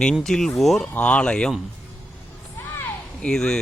நெஞ்சில் ஓர் ஆலயம். இது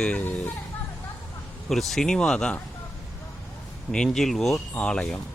ஒரு சினிமா தான். நெஞ்சில் ஓர் ஆலயம்.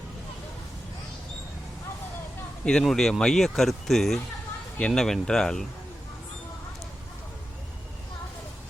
இதனுடைய மைய கருத்து என்னவென்றால்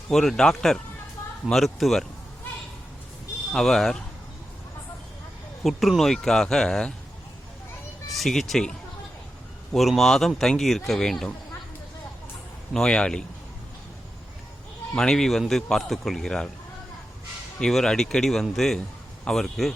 ஒரு டாக்டர் மருத்துவர் அவர் புற்றுநோய்க்காக சிகிச்சை ஒரு மாதம் தங்கி இருக்க வேண்டும். நோயாளி. மனைவி வந்து பார்த்து கொள்கிறார் இவர் அடிக்கடி வந்து அவருக்கு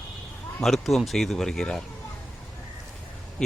மருத்துவம் செய்து வருகிறார்.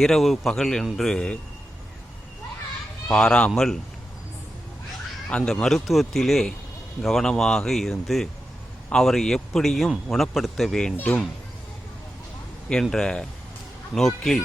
இரவு பகல் என்று பாராமல் அந்த மருத்துவத்திலே கவனமாக இருந்து அவரை எப்படியும் குணப்படுத்த வேண்டும் என்ற நோக்கில்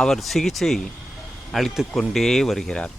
அவர் சிகிச்சை அளித்து கொண்டே வருகிறார்.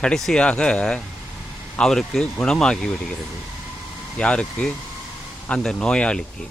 கடைசியாக அவருக்கு குணமாகி விடுகிறது. யாருக்கு? அந்த நோயாளிக்கு.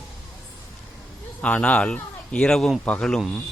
ஆனால் இரவும் பகலும்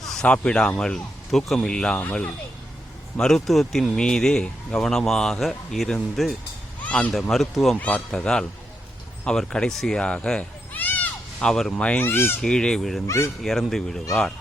சாப்பிடாமல் தூக்கம் இல்லாமல் மருத்துவத்தின் மீதே கவனமாக இருந்து அந்த மருத்துவம் பார்த்ததால் அவர் கடைசியாக அவர் மயங்கி கீழே விழுந்து இறந்து விடுவார்.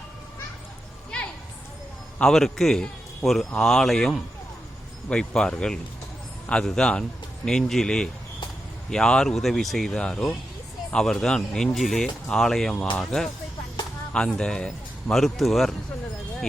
அவருக்கு ஒரு ஆலயம் வைப்பார்கள். அதுதான் நெஞ்சிலே. யார் உதவி செய்தாரோ அவர்தான் நெஞ்சிலே ஆலயமாக அந்த மருத்துவர்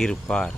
இருப்பார்.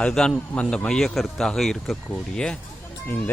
அதுதான் அந்த மைய கருத்தாக இருக்கக்கூடிய இந்த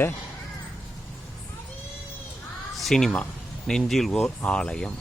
சினிமா நெஞ்சில் ஓர் ஆலயம்.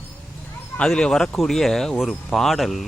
அதில் வரக்கூடிய ஒரு பாடல்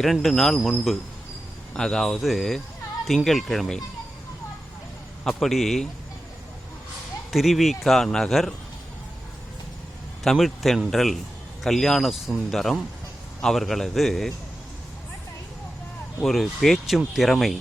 இரண்டு நாள் முன்பு அதாவது திங்கட்கிழமை அப்படி திருவிகா நகர் தமிழ்த்தென்றல் கல்யாண சுந்தரம் அவர்களது ஒரு பேச்சும் திறமை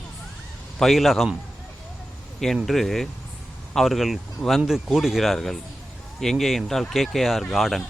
பயிலகம் என்று அவர்கள் வந்து கூடுகிறார்கள். எங்கே என்றால் கேகேஆர் கார்டன்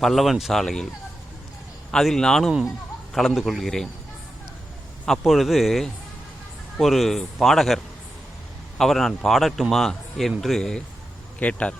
பல்லவன் சாலையில். அதில் நானும் கலந்து கொள்கிறேன். அப்பொழுது ஒரு பாடகர் அவர் நான் பாடட்டுமா? என்று கேட்டார்.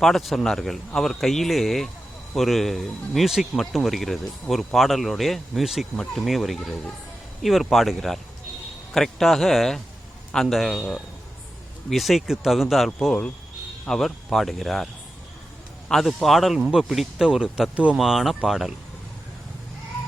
பாடச் சொன்னார்கள். அவர் கையிலே ஒரு மியூசிக் மட்டும் வருகிறது. ஒரு பாடலுடைய மியூசிக் மட்டுமே வருகிறது. இவர் பாடுகிறார். கரெக்டாக அந்த இசைக்கு தகுந்தாற்போல் அவர் பாடுகிறார். அது பாடல் ரொம்ப பிடித்த ஒரு தத்துவமான பாடல்.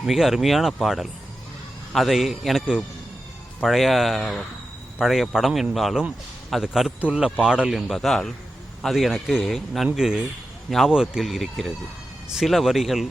மிக அருமையான பாடல். அதை எனக்கு பழைய பழைய படம் என்றாலும் அது கருத்துள்ள பாடல் என்பதால் அது எனக்கு நன்கு ஞாபகத்தில் இருக்கிறது. சில வரிகள்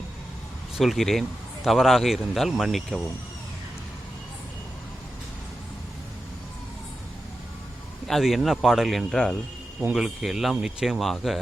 சொல்கிறேன் தவறாக இருந்தால் மன்னிக்கவும். அது என்ன பாடல் என்றால் உங்களுக்கு எல்லாம் நிச்சயமாக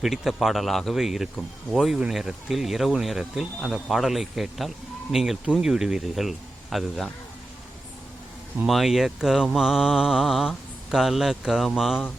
பிடித்த பாடலாகவே இருக்கும். ஓய்வு நேரத்தில் இரவு நேரத்தில் அந்த பாடலை கேட்டால் நீங்கள் தூங்கி விடுவீர்கள் அதுதான். மயக்கமா கலக்கமா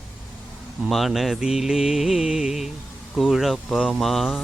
மனதிலே குழப்பமா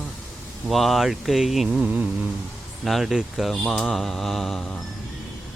வாழ்க்கையின் நடுக்கமா.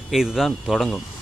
இதுதான் தொடங்கும்.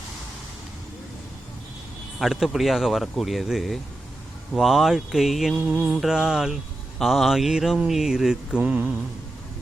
அடுத்தபடியாக வரக்கூடியது வாழ்க்கை என்றால் ஆயிரம் இருக்கும்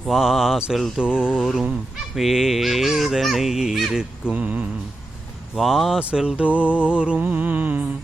வாசல் தோறும் வேதனை இருக்கும். வாசல் தோறும்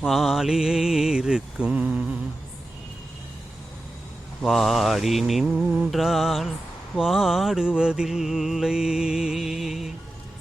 மாளிகை இருக்கும். வாடி நின்றால் வாடுவதில்லை.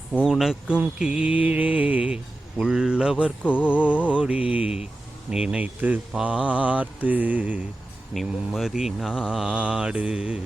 உனக்கும் கீழே உள்ளவர் கோடி நினைத்து பார்த்து நிம்மதி நாடு.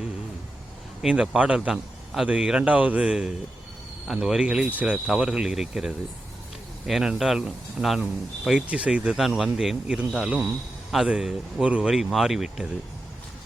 இந்த பாடல்தான் அது இரண்டாவது அந்த வரிகளில் சில தவறுகள் இருக்கிறது. ஏனென்றால் நான் பயிற்சி செய்து தான் வந்தேன். இருந்தாலும் அது ஒரு வரி மாறிவிட்டது.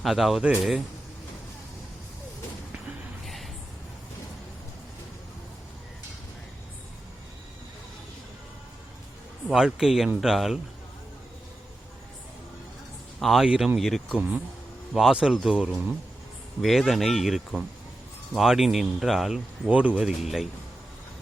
அதாவது வாழ்க்கை என்றால் ஆயிரம் இருக்கும் வாசல்தோறும் வேதனை இருக்கும். வாடி நின்றால் ஓடுவதில்லை.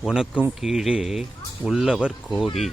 உனக்கும் கீழே உள்ளவர் கோடி.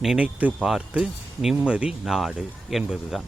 நினைத்து பார்த்து நிம்மதி நாடு என்பதுதான்.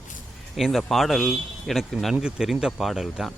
இந்த பாடல் எனக்கு நன்கு தெரிந்த பாடல்தான்.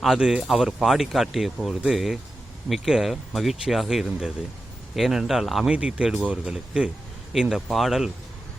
அது அவர் பாடி காட்டிய பொழுது மிக்க மகிழ்ச்சியாக இருந்தது. ஏனென்றால் அமைதி தேடுபவர்களுக்கு இந்த பாடல்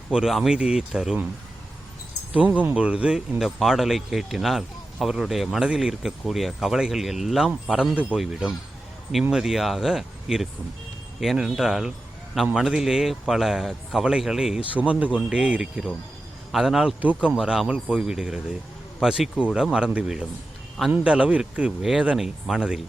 ஒரு அமைதியை தரும். தூங்கும் பொழுது இந்த பாடலை கேட்டினால் அவர்களுடைய மனதில் இருக்கக்கூடிய கவலைகள் எல்லாம் பறந்து போய்விடும். நிம்மதியாக இருக்கும். ஏனென்றால் நம் மனதிலே பல கவலைகளை சுமந்து கொண்டே இருக்கிறோம். அதனால் தூக்கம் வராமல் போய்விடுகிறது. பசி கூட மறந்துவிடும். அந்த அளவிற்கு வேதனை மனதில்.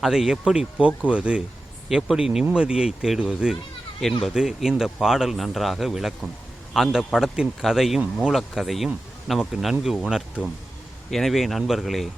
அதை எப்படி போக்குவது? எப்படி நிம்மதியை தேடுவது? என்பது இந்த பாடல் நன்றாக விளக்கும். அந்த படத்தின் கதையும் மூலக்கதையும் நமக்கு நன்கு உணர்த்தும். எனவே நண்பர்களே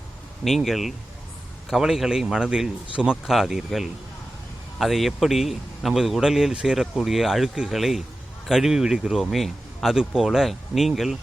நீங்கள் கவலைகளை மனதில் சுமக்காதீர்கள். அதை எப்படி நமது உடலில் சேரக்கூடிய அழுக்குகளை கழுவி விடுகிறோமே அதுபோல நீங்கள்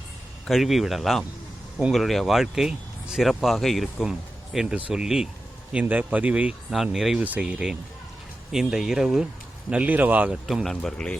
கழுவி விடலாம். உங்களுடைய வாழ்க்கை சிறப்பாக இருக்கும் என்று சொல்லி இந்த பதிவை நான் நிறைவு செய்கிறேன். இந்த இரவு நள்ளிரவாகட்டும் நண்பர்களே.